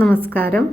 നമസ്കാരം.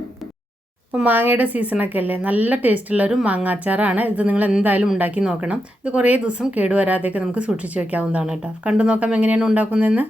ഇപ്പോൾ മാങ്ങയുടെ സീസണൊക്കെ അല്ലേ? നല്ല ടേസ്റ്റുള്ളൊരു മാങ്ങാച്ചാറാണ്. ഇത് നിങ്ങൾ എന്തായാലും ഉണ്ടാക്കി നോക്കണം. ഇത് കുറേ ദിവസം കേടുവരാതെയൊക്കെ നമുക്ക് സൂക്ഷിച്ച് വെക്കാവുന്നതാണ് കേട്ടോ. കണ്ടു നോക്കാം എങ്ങനെയാണ് ഉണ്ടാക്കുന്നതെന്ന്.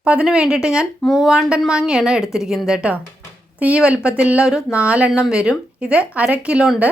അപ്പോൾ അതിന് വേണ്ടിയിട്ട് ഞാൻ മൂവാണ്ടൻ മാങ്ങയാണ് എടുത്തിരിക്കുന്നത് കേട്ടോ. തീ വലുപ്പത്തിലുള്ള ഒരു നാലെണ്ണം വരും. ഇത് അര കിലോ ഉണ്ട്.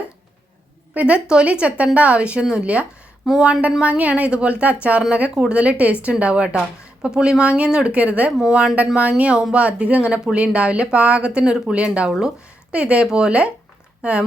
ഇത് തൊലി ചെത്തേണ്ട ആവശ്യമൊന്നുമില്ല. മൂവാണ്ടൻ മാങ്ങയാണ് ഇതുപോലത്തെ അച്ചാറിനൊക്കെ കൂടുതൽ ടേസ്റ്റ് ഉണ്ടാവുക കേട്ടോ. ഇപ്പോൾ പുളിമാങ്ങയൊന്നും എടുക്കരുത്. മൂവാണ്ടൻ മാങ്ങ ആവുമ്പോൾ അധികം ഇങ്ങനെ പുളി ഉണ്ടാവില്ല. പാകത്തിനൊരു പുളി ഉണ്ടാവുള്ളൂ. ഇത് ഇതേപോലെ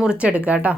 മുറിച്ചെടുക്കുക കേട്ടോ.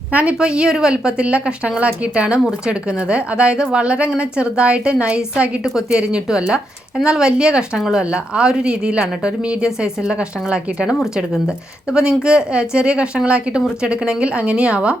ഞാനിപ്പോൾ ഈ ഒരു വലുപ്പത്തിലുള്ള കഷ്ണങ്ങളാക്കിയിട്ടാണ് മുറിച്ചെടുക്കുന്നത്. അതായത് വളരെ ഇങ്ങനെ ചെറുതായിട്ട് നൈസാക്കിയിട്ട് കൊത്തി അരിഞ്ഞിട്ടുമല്ല. എന്നാൽ വലിയ കഷ്ണങ്ങളുമല്ല. ആ ഒരു രീതിയിലാണ് കേട്ടോ. ഒരു മീഡിയം സൈസിലുള്ള കഷ്ണങ്ങളാക്കിയിട്ടാണ് മുറിച്ചെടുക്കുന്നത്. ഇതിപ്പോൾ നിങ്ങൾക്ക് ചെറിയ കഷ്ണങ്ങളാക്കിയിട്ട് മുറിച്ചെടുക്കണമെങ്കിൽ അങ്ങനെയാവാം.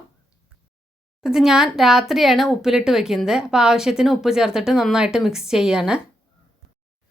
ഇത് ഞാൻ രാത്രിയാണ് ഉപ്പിലിട്ട് വെക്കുന്നത്. അപ്പോൾ ആവശ്യത്തിന് ഉപ്പ് ചേർത്തിട്ട് നന്നായിട്ട് മിക്സ് ചെയ്യാണ്.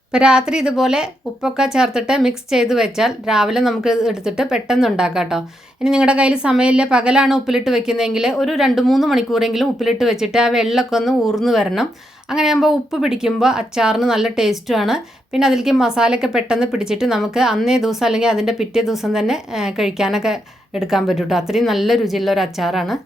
ഇപ്പോൾ രാത്രി ഇതുപോലെ ഉപ്പൊക്കെ ചേർത്തിട്ട് മിക്സ് ചെയ്ത് വെച്ചാൽ രാവിലെ നമുക്ക് എടുത്തിട്ട് പെട്ടെന്ന് ഉണ്ടാക്കാം കേട്ടോ. ഇനി നിങ്ങളുടെ കയ്യിൽ സമയമില്ല. പകലാണ് ഉപ്പിലിട്ട് വെക്കുന്നതെങ്കിൽ ഒരു രണ്ട് മൂന്ന് മണിക്കൂറെങ്കിലും ഉപ്പിലിട്ട് വെച്ചിട്ട് ആ വെള്ളമൊക്കെ ഒന്ന് ഊർന്ന് വരണം. അങ്ങനെ ആകുമ്പോൾ ഉപ്പ് പിടിക്കുമ്പോൾ അച്ചാറിന് നല്ല ടേസ്റ്റുമാണ് പിന്നെ അതിലേക്ക് മസാലയൊക്കെ പെട്ടെന്ന് പിടിച്ചിട്ട് നമുക്ക് അന്നേ ദിവസം അല്ലെങ്കിൽ അതിന്റെ പിറ്റേ ദിവസം തന്നെ കഴിക്കാനൊക്കെ എടുക്കാൻ പറ്റും കേട്ടോ. അത്രയും നല്ല രുചിയുള്ള ഒരു അച്ചാറാണ്.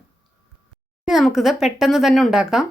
ഇനി നമുക്കിത് പെട്ടെന്ന് തന്നെ ഉണ്ടാക്കാം.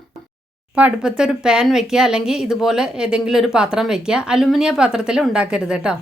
അപ്പോൾ അടുപ്പത്ത് ഒരു പാൻ വെക്കുക അല്ലെങ്കിൽ ഇതുപോലെ ഏതെങ്കിലും ഒരു പാത്രം വെക്കുക. അലുമിനിയ പാത്രത്തിൽ ഉണ്ടാക്കരുത് കേട്ടോ.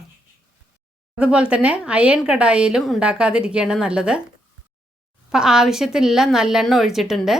അതുപോലെ തന്നെ അയൺ കടായിലും ഉണ്ടാക്കാതിരിക്കുകയാണ് നല്ലത്. അപ്പോൾ ആവശ്യത്തിനുള്ള നല്ലെണ്ണ ഒഴിച്ചിട്ടുണ്ട്.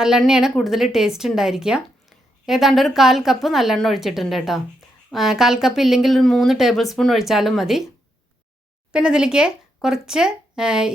നല്ലെണ്ണയാണ് കൂടുതൽ ടേസ്റ്റ് ഉണ്ടായിരിക്കുക. ഏതാണ്ട് ഒരു കാൽ കപ്പ് നല്ലെണ്ണ ഒഴിച്ചിട്ടുണ്ട് കേട്ടോ. കാൽ കപ്പ് ഇല്ലെങ്കിൽ ഒരു മൂന്ന് ടേബിൾ സ്പൂൺ ഒഴിച്ചാലും മതി. പിന്നെ ഇതിലേക്ക് കുറച്ച്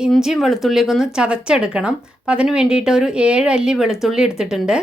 ഇഞ്ചിയും വെളുത്തുള്ളിയൊക്കെ ഒന്ന് ചതച്ചെടുക്കണം. അപ്പോൾ അതിന് വേണ്ടിയിട്ട് ഒരു ഏഴ് അല്ലി വെളുത്തുള്ളി എടുത്തിട്ടുണ്ട്.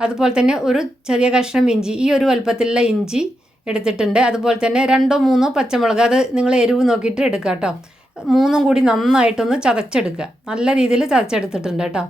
അതുപോലെ തന്നെ ഒരു ചെറിയ കഷ്ണം ഇഞ്ചി ഈ ഒരു വലുപ്പത്തിലുള്ള ഇഞ്ചി എടുത്തിട്ടുണ്ട്. അതുപോലെ തന്നെ രണ്ടോ മൂന്നോ പച്ചമുളക് അത് നിങ്ങൾ എരിവ് നോക്കിയിട്ട് എടുക്കുക കേട്ടോ. മൂന്നും കൂടി നന്നായിട്ടൊന്ന് ചതച്ചെടുക്കുക. നല്ല രീതിയിൽ ചതച്ചെടുത്തിട്ടുണ്ട് കേട്ടോ.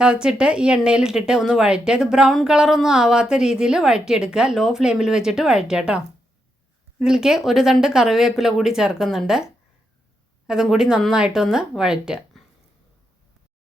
ചതച്ചിട്ട് ഈ എണ്ണയിലിട്ടിട്ട് ഒന്ന് വഴറ്റുക. ഇത് ബ്രൗൺ കളറൊന്നും ആവാത്ത രീതിയിൽ വഴറ്റിയെടുക്കുക. ലോ ഫ്ലെയിമിൽ വെച്ചിട്ട് വഴറ്റുക കേട്ടോ. ഇതിലേക്ക് ഒരു തണ്ട് കറിവേപ്പില കൂടി ചേർക്കുന്നുണ്ട്. അതും കൂടി നന്നായിട്ടൊന്ന് വഴറ്റുക.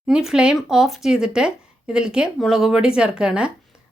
ഇനി ഫ്ലെയിം ഓഫ് ചെയ്തിട്ട് ഇതിലേക്ക് മുളക് പൊടി ചേർക്കുകയാണ്.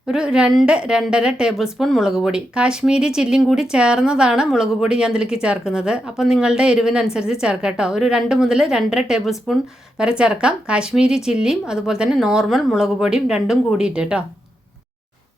ഒരു രണ്ട് രണ്ടര ടേബിൾ സ്പൂൺ മുളക് പൊടി. കാശ്മീരി ചില്ലിയും കൂടി ചേർന്നതാണ് മുളക് പൊടി ഞാൻ ഇതിലേക്ക് ചേർക്കുന്നത്. അപ്പോൾ നിങ്ങളുടെ എരിവിനനുസരിച്ച് ചേർക്കാം കേട്ടോ. ഒരു രണ്ട് മുതൽ രണ്ടര ടേബിൾ സ്പൂൺ വരെ ചേർക്കാം. കാശ്മീരി ചില്ലിയും അതുപോലെ തന്നെ നോർമൽ മുളക് പൊടിയും രണ്ടും കൂടിയിട്ട് കേട്ടോ.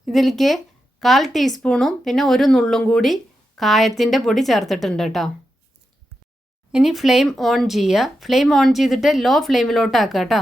ഇതിലേക്ക് കാൽ ടീസ്പൂണും പിന്നെ ഒരു നുള്ളും കൂടി കായത്തിന്റെ പൊടി ചേർത്തിട്ടുണ്ട് കേട്ടോ. ഇനി ഫ്ലെയിം ഓൺ ചെയ്യുക. ഫ്ലെയിം ഓൺ ചെയ്തിട്ട് ലോ ഫ്ലെയിമിലോട്ടാക്കുക കേട്ടോ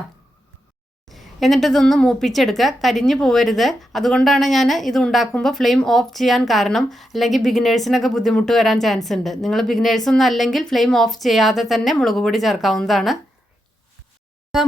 എന്നിട്ടിതൊന്ന് മൂപ്പിച്ചെടുക്കുക. കരിഞ്ഞു പോവരുത്. അതുകൊണ്ടാണ് ഞാൻ ഇത് ഉണ്ടാക്കുമ്പോൾ ഫ്ലെയിം ഓഫ് ചെയ്യാൻ കാരണം അല്ലെങ്കിൽ ബിഗിനേഴ്സിനൊക്കെ ബുദ്ധിമുട്ട് വരാൻ ചാൻസ് ഉണ്ട്. നിങ്ങൾ ബിഗിനേഴ്സ് ഒന്നും അല്ലെങ്കിൽ ഫ്ലെയിം ഓഫ് ചെയ്യാതെ തന്നെ മുളക് പൊടി ചേർക്കാവുന്നതാണ്.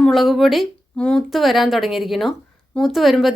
മുളക് പൊടി മൂത്ത് വരാൻ തുടങ്ങിയിരിക്കുന്നു. മൂത്ത് വരുമ്പോൾ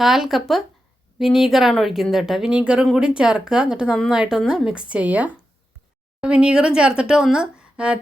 കാൽ കപ്പ് വിനീഗറാണ് ഒഴിക്കുന്നത് കേട്ടോ വിനീഗറും കൂടി ചേർക്കുക. എന്നിട്ട് നന്നായിട്ടൊന്ന് മിക്സ് ചെയ്യുക. വിനീഗറും ചേർത്തിട്ട് ഒന്ന്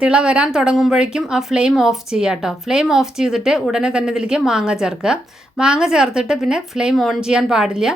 തിള വരാൻ തുടങ്ങുമ്പോഴേക്കും ആ ഫ്ലെയിം ഓഫ് ചെയ്യുക കേട്ടോ. ഫ്ലെയിം ഓഫ് ചെയ്തിട്ട് ഉടനെ തന്നെ ഇതിലേക്ക് മാങ്ങ ചേർക്കുക. മാങ്ങ ചേർത്തിട്ട് പിന്നെ ഫ്ലെയിം ഓൺ ചെയ്യാൻ പാടില്ല.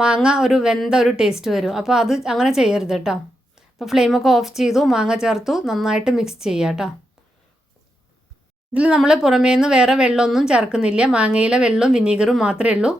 മാങ്ങ ഒരു വെന്ത ഒരു ടേസ്റ്റ് വരും. അപ്പോൾ അത് അങ്ങനെ ചെയ്യരുത് കേട്ടോ. അപ്പോൾ ഫ്ലെയിമൊക്കെ ഓഫ് ചെയ്തു മാങ്ങ ചേർത്തു നന്നായിട്ട് മിക്സ് ചെയ്യുക കേട്ടോ. ഇതിൽ നമ്മൾ പുറമേ നിന്ന് വേറെ വെള്ളമൊന്നും ചേർക്കുന്നില്ല. മാങ്ങയിലെ വെള്ളവും വിനീഗറും മാത്രമേ ഉള്ളൂ.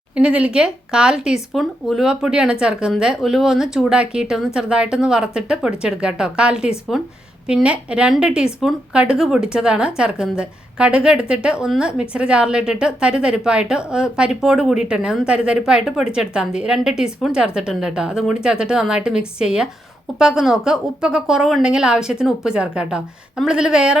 ഇനി ഇതിലേക്ക് കാൽ ടീസ്പൂൺ ഉലുവപ്പൊടിയാണ് ചേർക്കുന്നത്. ഉലുവ ഒന്ന് ചൂടാക്കിയിട്ട് ഒന്ന് ചെറുതായിട്ടൊന്ന് വറുത്തിട്ട് പൊടിച്ചെടുക്കുക കേട്ടോ. കാൽ ടീസ്പൂൺ. പിന്നെ രണ്ട് ടീസ്പൂൺ കടുക് പൊടിച്ചതാണ് ചേർക്കുന്നത്. കടുക് എടുത്തിട്ട് ഒന്ന് മിക്സർ ജാറിലിട്ടിട്ട് തരിതരിപ്പായിട്ട് പരിപ്പോട് കൂടിയിട്ട് തന്നെ ഒന്ന് തരിതരിപ്പായിട്ട് പൊടിച്ചെടുത്താൽ മതി. രണ്ട് ടീസ്പൂൺ ചേർത്തിട്ടുണ്ട് കേട്ടോ. അതും കൂടി ചേർത്തിട്ട് നന്നായിട്ട് മിക്സ് ചെയ്യുക. ഉപ്പൊക്കെ നോക്കുക ഉപ്പൊക്കെ കുറവുണ്ടെങ്കിൽ ആവശ്യത്തിന് ഉപ്പ് ചേർക്കാം കേട്ടോ. നമ്മളിതിൽ വേറെ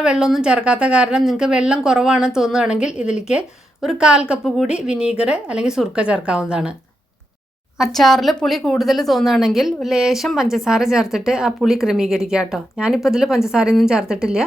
വെള്ളമൊന്നും ചേർക്കാത്ത കാരണം നിങ്ങൾക്ക് വെള്ളം കുറവാണെന്ന് തോന്നുകയാണെങ്കിൽ ഇതിലേക്ക് ഒരു കാൽ കപ്പ് കൂടി വിനീഗർ അല്ലെങ്കിൽ സുർക്ക ചേർക്കാവുന്നതാണ്. അച്ചാറിൽ പുളി കൂടുതൽ തോന്നുകയാണെങ്കിൽ ലേശം പഞ്ചസാര ചേർത്തിട്ട് ആ പുളി ക്രമീകരിക്കുക കേട്ടോ. ഞാനിപ്പോൾ ഇതിൽ പഞ്ചസാരയൊന്നും ചേർത്തിട്ടില്ല.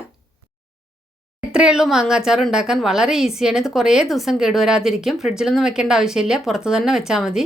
ഇത്രയേ ഉള്ളൂ മാങ്ങ അച്ചാർ ഉണ്ടാക്കാൻ വളരെ ഈസിയാണ്. ഇത് കുറേ ദിവസം കേടുവരാതിരിക്കും. ഫ്രിഡ്ജിലൊന്നും വെക്കേണ്ട ആവശ്യമില്ല. പുറത്ത് തന്നെ വെച്ചാൽ മതി.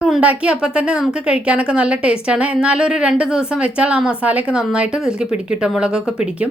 ഉണ്ടാക്കി അപ്പം തന്നെ നമുക്ക് കഴിക്കാനൊക്കെ നല്ല ടേസ്റ്റാണ്. എന്നാലും ഒരു രണ്ട് ദിവസം വെച്ചാൽ ആ മസാലയൊക്കെ നന്നായിട്ട് ഇതിലേക്ക് പിടിക്കും മുളകൊക്കെ പിടിക്കും.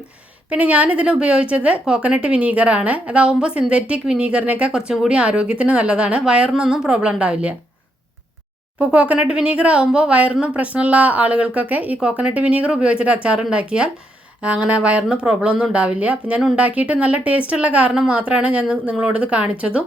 പിന്നെ ഞാനിതിൽ ഉപയോഗിച്ചത് കോക്കനട്ട് വിനീഗറാണ് അതാവുമ്പോൾ സിന്തറ്റിക് വിനീഗറിനൊക്കെ കുറച്ചും കൂടി ആരോഗ്യത്തിന് നല്ലതാണ്. വയറിനൊന്നും പ്രോബ്ലം ഉണ്ടാവില്ല. ഇപ്പോൾ കോക്കനട്ട് വിനീഗർ ആകുമ്പോൾ വയറിനും പ്രശ്നമുള്ള ആളുകൾക്കൊക്കെ ഈ കോക്കനട്ട് വിനീഗർ ഉപയോഗിച്ചിട്ട് അച്ചാർ ഉണ്ടാക്കിയാൽ അങ്ങനെ വയറിന് പ്രോബ്ലം ഒന്നും ഉണ്ടാവില്ല. അപ്പം ഞാൻ ഉണ്ടാക്കിയിട്ട് നല്ല ടേസ്റ്റുള്ള കാരണം മാത്രമാണ് ഞാൻ നിങ്ങളോട് ഇത് കാണിച്ചതും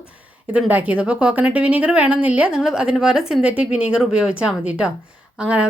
ഇതുണ്ടാക്കിയത്. അപ്പോൾ കോക്കനട്ട് വിനീഗർ വേണമെന്നില്ല. നിങ്ങൾ അതിന് പകരം സിന്തറ്റിക് വിനീഗർ ഉപയോഗിച്ചാൽ മതി കേട്ടോ അങ്ങനെ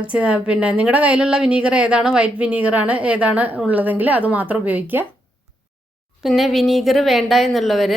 പിന്നെ നിങ്ങളുടെ കയ്യിലുള്ള വിനീഗർ ഏതാണ് വൈറ്റ് വിനീഗറാണ് ഏതാണ് ഉള്ളതെങ്കിൽ അത് മാത്രം ഉപയോഗിക്കുക പിന്നെ വിനീഗർ വേണ്ട എന്നുള്ളവർ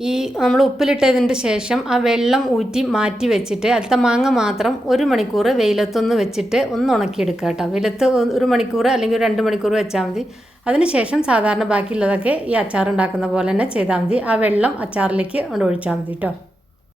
ഈ നമ്മൾ ഉപ്പിലിട്ടതിന്റെ ശേഷം ആ വെള്ളം ഊറ്റി മാറ്റി വെച്ചിട്ട് അടുത്ത മാങ്ങ മാത്രം ഒരു മണിക്കൂർ വെയിലത്തൊന്ന് വെച്ചിട്ട് ഒന്ന് ഉണക്കിയെടുക്കുക കേട്ടോ. വെയിലത്ത് ഒരു മണിക്കൂർ അല്ലെങ്കിൽ രണ്ട് മണിക്കൂർ വെച്ചാൽ മതി. അതിനുശേഷം സാധാരണ ബാക്കിയുള്ളതൊക്കെ ഈ അച്ചാർ ഉണ്ടാക്കുന്ന പോലെ തന്നെ ചെയ്താൽ മതി. ആ വെള്ളം അച്ചാറിലേക്ക് കൊണ്ട് ഒഴിച്ചാൽ മതി കേട്ടോ.